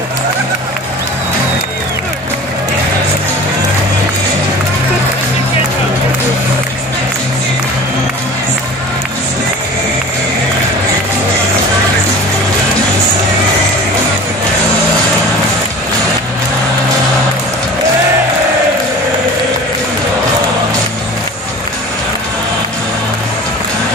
Gracias.